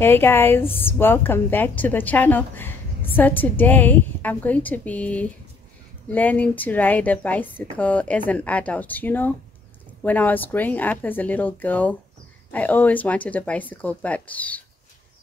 hey guys welcome back to the channel. So today i'm going to be learning to ride a bicycle as an adult you know? When i was growing up as a little girl i always wanted a bicycle but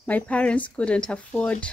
my parents couldn't afford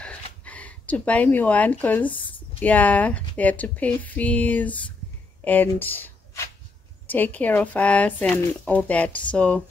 to buy me one because yeah they had to pay fees and take care of us and all that. So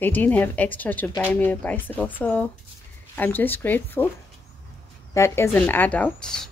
they didn't have extra to buy me a bicycle so i'm just grateful that as an adult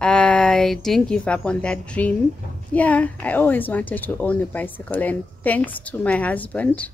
i didn't give up on that dream. Yeah i always wanted to own a bicycle and thanks to my husband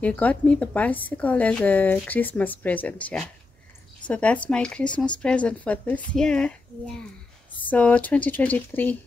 he got me the bicycle as a christmas present yeah. So that's my christmas present for this year. Yeah. so 2023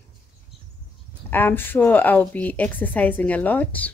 i'm sure i'll be exercising a lot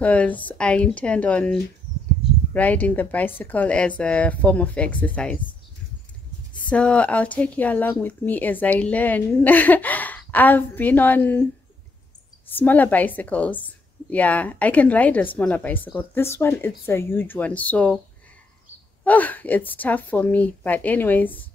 because I intend on riding the bicycle as a form of exercise. So I'll take you along with me as I learn. I've been on smaller bicycles. Yeah, I can ride a smaller bicycle. This one, it's a huge one. So oh, it's tough for me. But anyways,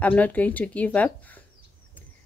I'm not going to give up.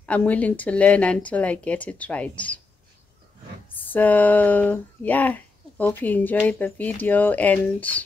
I'm willing to learn until I get it right so yeah hope you enjoyed the video and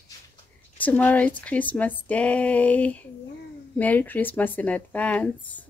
tomorrow is christmas day Yeah. merry christmas in advance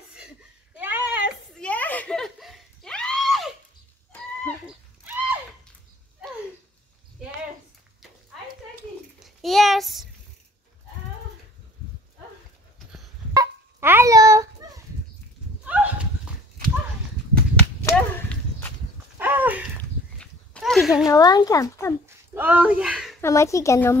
Keegan, no one come. Come. Oh, yeah. Mama Keegan, no.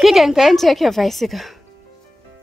Keegan, go and take your bicycle.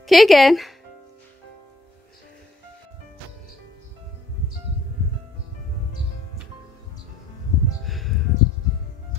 Keegan.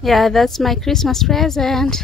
Yeah, that's my Christmas present.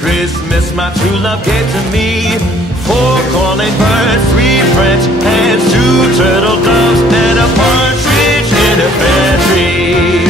Christmas, my true love gave to me four calling birds, three French hens, two turtle doves, and a partridge in a pear tree.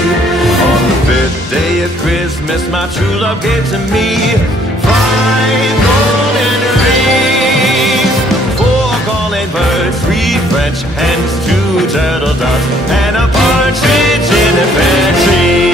On the fifth day of Christmas, my true love gave to me five golden rings, four calling birds, three French hens, two turtle doves, and a partridge in a pear tree.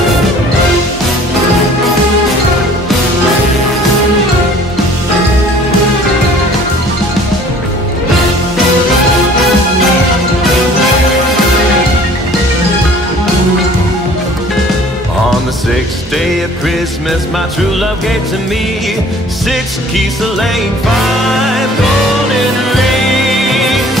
Christmas, my true love gave to me six keys to lane, five golden rings,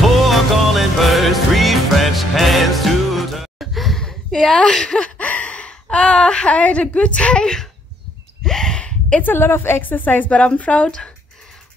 four calling birds, three French hens, two. Yeah. Ah, I had a good time. It's a lot of exercise, but I'm proud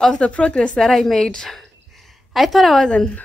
of the progress that I made. I thought I wasn't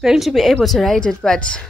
going to be able to ride it, but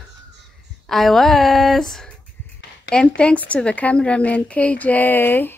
I was. And thanks to the cameraman KJ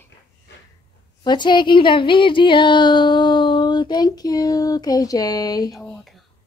for taking the video. Thank you, KJ.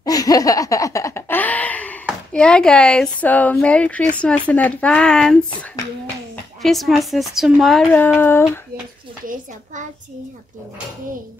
yeah, guys, so Merry Christmas in advance. Yes. Christmas is tomorrow. Yes, today's a party. Happy birthday.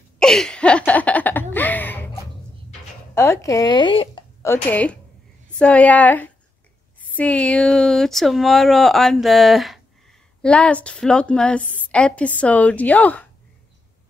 Okay, okay. So, yeah, see you tomorrow on the last Vlogmas episode. Yo,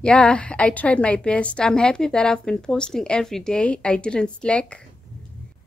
yeah, I tried my best. I'm happy that I've been posting every day. I didn't slack,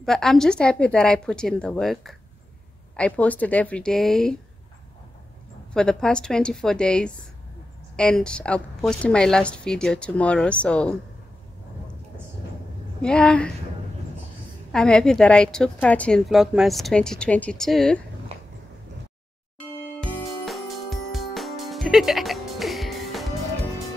but I'm just happy that I put in the work. I posted every day for the past 24 days, and I'll posting my last video tomorrow. So, yeah, I'm happy that I took part in Vlogmas 2022.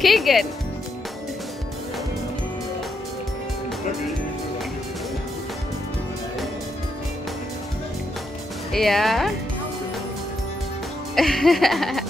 Keegan. Yeah.